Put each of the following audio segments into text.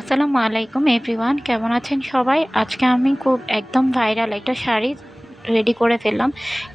আসসালামু আলাইকুম এভরিওয়ান। কেমন আছেন সবাই? আজকে আমি খুব একদম ভাইরাল একটা শাড়ি রেডি করে ফেললাম।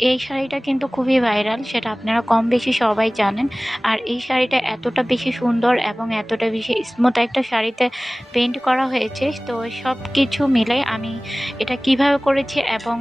এই শাড়িটা কিন্তু খুবই ভাইরাল সেটা আপনারা কম বেশি সবাই জানেন। আর এই শাড়িটা এতটা বেশি সুন্দর এবং এতটা বেশি স্মুথ একটা শাড়িতে পেন্ট করা হয়েছে। তো সব কিছু মিলে আমি এটা কীভাবে করেছি এবং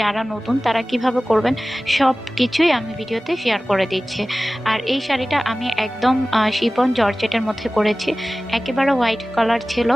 যারা নতুন তারা কীভাবে করবেন, সব কিছুই আমি ভিডিওতে শেয়ার করে দিচ্ছি। আর এই শাড়িটা আমি একদম শিপন জর্জেটের মধ্যে করেছি। একেবারে হোয়াইট কালার ছিল।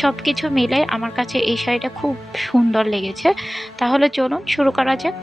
সব কিছু মিলে আমার কাছে এই শাড়িটা খুব সুন্দর লেগেছে। তাহলে চলুন শুরু করা যাক।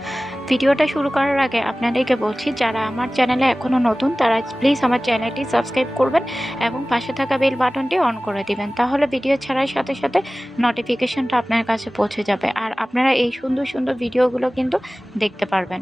ভিডিওটা শুরু করার আগে আপনাদেরকে বলছি, যারা আমার চ্যানেলে এখনও নতুন, তারা প্লিজ আমার চ্যানেলটি সাবস্ক্রাইব করবেন এবং পাশে থাকা বেল বাটনটি অন করে দিবেন। তাহলে ভিডিও ছাড়ার সাথে সাথে নোটিফিকেশনটা আপনার কাছে পৌঁছে যাবে। আর আপনারা এই সুন্দর সুন্দর ভিডিওগুলো কিন্তু দেখতে পারবেন।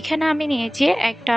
এখানে আমি নিয়েছি একটা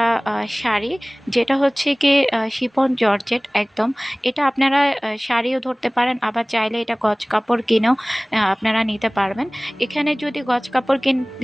শাড়ি, যেটা হচ্ছে কি শিপন জর্জেট একদম। এটা আপনারা শাড়িও ধরতে পারেন, আবার চাইলে এটা গজ কাপড় কিনেও আপনারা নিতে পারবেন। এখানে যদি গজ কাপড়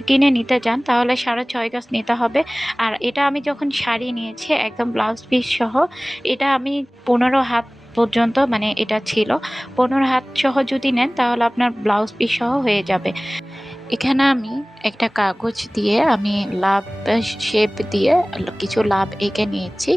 কিনে নিতে চান তাহলে সাড়ে ছয় গজ নিতে হবে। আর এটা আমি যখন শাড়ি নিয়েছি, একদম ব্লাউজ পিস সহ, এটা আমি পনেরো হাত পর্যন্ত মানে এটা ছিল, পনেরো হাত সহ যদি নেন, তাহলে আপনার ব্লাউজ পিস সহ হয়ে যাবে। এখানে আমি একটা কাগজ দিয়ে আমি লাভ শেপ দিয়ে কিছু লাভ এঁকে নিয়েছি।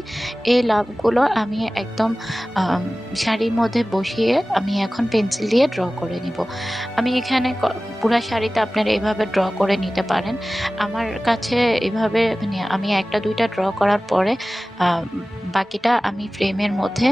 এই লাভগুলো আমি একদম শাড়ির মধ্যে বসিয়ে আমি এখন পেন্সিল দিয়ে ড্র করে নিব। আমি এখানে পুরা শাড়িতে আপনারা এভাবে ড্র করে নিতে পারেন। আমার কাছে এভাবে মানে আমি একটা দুইটা ড্র করার পরে বাকিটা আমি ফ্রেমের মধ্যে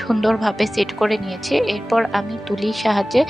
সুন্দরভাবে সেট করে নিয়েছি। এরপর আমি তুলির সাহায্যে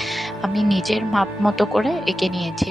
আমি নিজের মাপ মতো করে এঁকে নিয়েছি।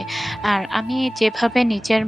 আর আমি যেভাবে নিজের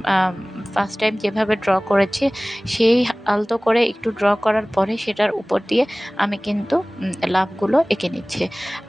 ফার্স্ট টাইম যেভাবে ড্র করেছি, সেই আলতো করে একটু ড্র করার পরে সেটার উপর দিয়ে আমি কিন্তু লাভগুলো এঁকে নিচ্ছি।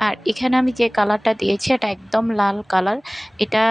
আর এখানে আমি যে কালারটা দিয়েছি, এটা একদম লাল কালার এটা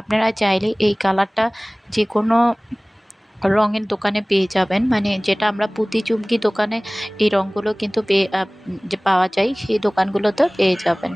আপনারা চাইলে এই কালারটা যে কোনো রঙের দোকানে পেয়ে যাবেন। মানে যেটা আমরা পুঁতি চুমকি দোকানে এই রঙগুলো কিন্তু পেয়ে যে পাওয়া যায় সেই দোকানগুলোতে পেয়ে যাবেন।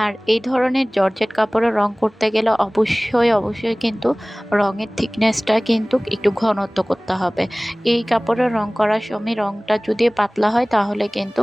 আর এই ধরনের জর্জেট কাপড়ে রং করতে গেলে অবশ্যই অবশ্যই কিন্তু রঙের থিকনেসটা কিন্তু একটু ঘনত্ব করতে হবে। এই কাপড়ে রং করার সময় রংটা যদি পাতলা হয়, তাহলে কিন্তু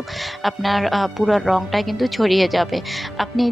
আপনার পুরো রংটা কিন্তু ছড়িয়ে যাবে। আপনি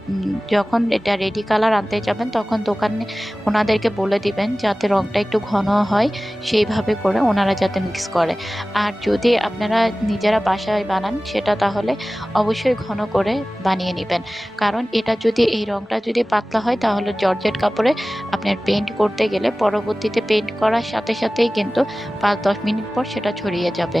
যখন এটা রেডি কালার আনতে যাবেন, তখন দোকানে ওনাদেরকে বলে দিবেন যাতে রংটা একটু ঘন হয়, সেইভাবে করে ওনারা যাতে মিক্স করে। আর যদি আপনারা নিজেরা বাসায় বানান, সেটা তাহলে অবশ্যই ঘন করে বানিয়ে নেবেন। কারণ কারণ এটা যদি, এই রংটা যদি পাতলা হয়, তাহলে জর্জেট কাপড়ে আপনার পেন্ট করতে গেলে পরবর্তীতে পেন্ট করার সাথে সাথেই কিন্তু পাঁচ দশ মিনিট পর সেটা ছড়িয়ে যাবে।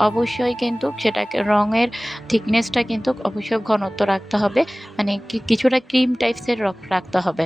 অবশ্যই কিন্তু সেটাকে রঙের থিকনেসটা কিন্তু অবশ্যই ঘনত্ব রাখতে হবে। মানে কিছুটা ক্রিম টাইপসের রাখতে হবে।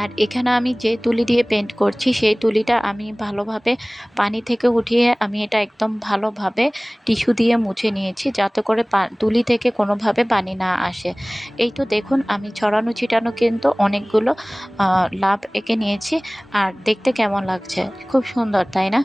আর এখানে আমি যে তুলি দিয়ে পেন্ট করছি, সেই তুলিটা আমি ভালোভাবে পানি থেকে উঠিয়ে আমি এটা একদম ভালোভাবে টিস্যু দিয়ে মুছে নিয়েছি, যাতে করে তুলি থেকে কোনোভাবে পানি না আসে। এই তো দেখুন, আমি ছড়ানো ছিটানো কিন্তু অনেকগুলো লাভ এঁকে নিয়েছি, আর দেখতে কেমন লাগছে। খুব সুন্দর, তাই না?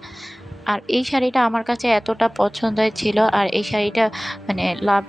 আর এই শাড়িটা আমার কাছে এতটা পছন্দের ছিল, আর এই শাড়িটা মানে লাভ,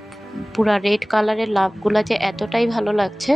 পুরা রেড কালারের লাভগুলো যে এতটাই ভালো লাগছে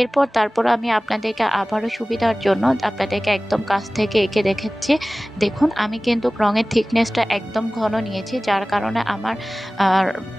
এরপর তারপর আমি আপনাদেরকে আবারও সুবিধার জন্য আপনাদেরকে একদম কাছ থেকে এঁকে দেখাচ্ছি। দেখুন, আমি কিন্তু রঙের থিকনেসটা একদম ঘন নিয়েছি, যার কারণে আমার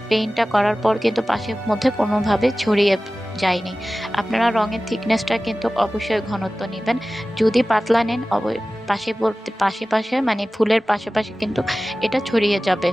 পেইন্টটা করার পর কিন্তু পাশের মধ্যে কোনোভাবে ছড়িয়ে যায়নি। আপনারা রঙের থিকনেসটা কিন্তু অবশ্যই ঘনত্ব নেবেন। যদি পাতলা নেন অবশ্যই পাশে পাশে পাশে মানে ফুলের পাশে পাশে কিন্তু এটা ছড়িয়ে যাবে।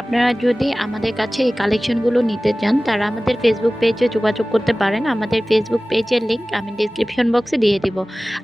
আপনারা যদি আমাদের কাছে এই কালেকশনগুলো নিতে চান, তারা আমাদের ফেসবুক পেজে যোগাযোগ করতে পারেন। আমাদের ফেসবুক পেজের লিঙ্ক আমি ডিসক্রিপশন বক্সে দিয়ে দিব।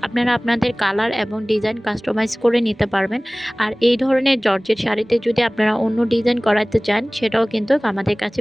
আপনারা আপনাদের কালার এবং ডিজাইন কাস্টমাইজ করে নিতে পারবেন। আর এই ধরনের জর্জের শাড়িতে যদি আপনারা অন্য ডিজাইন করাতে চান, সেটাও কিন্তু আমাদের কাছে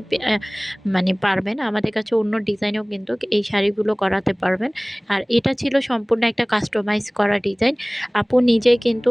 মানে পারবেন। আমাদের কাছে অন্য ডিজাইনও কিন্তু এই শাড়িগুলো করাতে পারবেন। আর এটা ছিল সম্পূর্ণ একটা কাস্টমাইজ করা ডিজাইন আপু নিজেই কিন্তু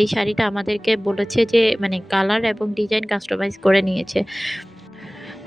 এই শাড়িটা আমাদেরকে বলেছে যে মানে কালার এবং ডিজাইন কাস্টমাইজ করে নিয়েছে।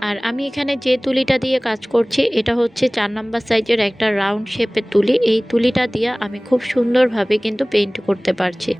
আর আমি এখানে যে তুলিটা দিয়ে কাজ করছি, এটা হচ্ছে চার নাম্বার সাইজের একটা রাউন্ড শেপের তুলি। এই তুলিটা দিয়ে আমি খুব সুন্দরভাবে কিন্তু পেন্ট করতে পারছি।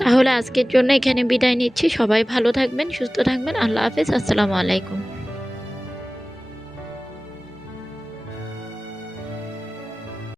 তাহলে আজকের জন্য এখানে বিদায় নিচ্ছি। সবাই ভালো থাকবেন, সুস্থ থাকবেন। আল্লাহ হাফেজ। আসসালামু আলাইকুম।